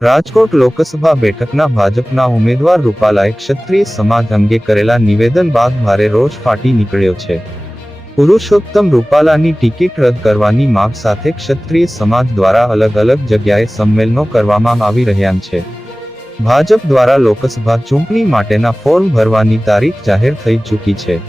રાજકોટ લોકસભા બેઠકના ભાજપના ઉમેદવાર રૂપાલાએ ક્ષત્રિય સમાજ અંગે કરેલા નિવેદન બાદ ભારે રોષ ફાટી નીકળ્યો છે. પુરુષોત્તમ રૂપાલાની ટિકિટ રદ કરવાની માંગ સાથે ક્ષત્રિય સમાજ દ્વારા અલગ અલગ જગ્યાએ સંમેલનો કરવામાં આવી રહ્યા છે. ભાજપ દ્વારા લોકસભા ચૂંટણી માટેના ફોર્મ ભરવાની તારીખ જાહેર થઈ ચૂકી છે.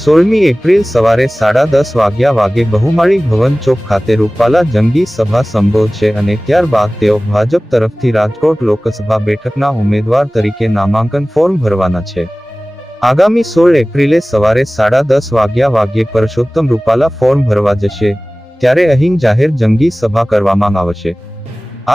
સોળમી એપ્રિલ સવારે સાડા દસ વાગ્યા વાગે બહુમાળી ભવન ચોક ખાતે રૂપાલા જંગી સભા સંબોધશે અને ત્યારબાદ તેઓ ભાજપ તરફથી રાજકોટ લોકસભા બેઠકના ઉમેદવાર તરીકે નામાંકન ફોર્મ ભરવાના છે. આગામી સોળ એપ્રિલે સવારે સાડા દસ વાગ્યા વાગ્યે પરસોત્તમ રૂપાલા ફોર્મ ભરવા જશે, ત્યારે અહીં જાહેર જંગી સભા કરવામાં આવશે.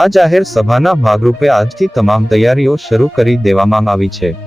આ જાહેર સભાના ભાગરૂપે આજથી તમામ તૈયારીઓ શરૂ કરી દેવામાં આવી છે.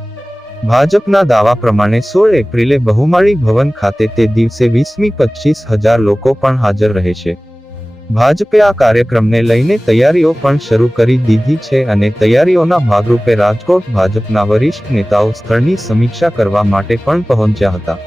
ભાજપના દાવા પ્રમાણે સોળ એપ્રિલે બહુમાળી ભવન ખાતે તે દિવસે વીસમી પચીસ હજાર લોકો પણ હાજર રહેશે ભાજપે આ કાર્યક્રમને લઈને તૈયારીઓ પણ શરૂ કરી દીધી છે અને તૈયારીઓના ભાગરૂપે રાજકોટ ભાજપના વરિષ્ઠ નેતાઓ સ્થળની સમીક્ષા કરવા માટે પણ પહોંચ્યા હતા.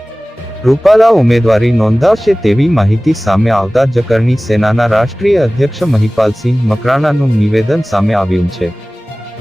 રૂપાલા ઉમેદવારી નોંધાવશે તેવી માહિતી સામે આવતા જ સેનાના રાષ્ટ્રીય અધ્યક્ષ મહિપાલસિંહ મકરાણાનું નિવેદન સામે આવ્યું છે.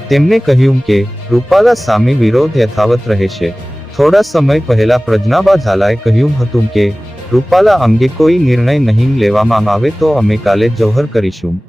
તેમણે કહ્યું કે, રૂપાલા સામે વિરોધ યથાવત રહેશે થોડા સમય પહેલા પ્રજ્ઞાબા ઝાલાએ કહ્યું હતું કે, રૂપાલા અંગે કોઈ નિર્ણય નહીં લેવામાં આવે તો અમે કાલે જૌહર કરીશું.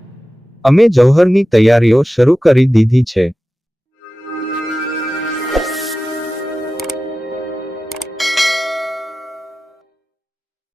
અમે જૌહરની તૈયારીઓ શરૂ કરી દીધી છે.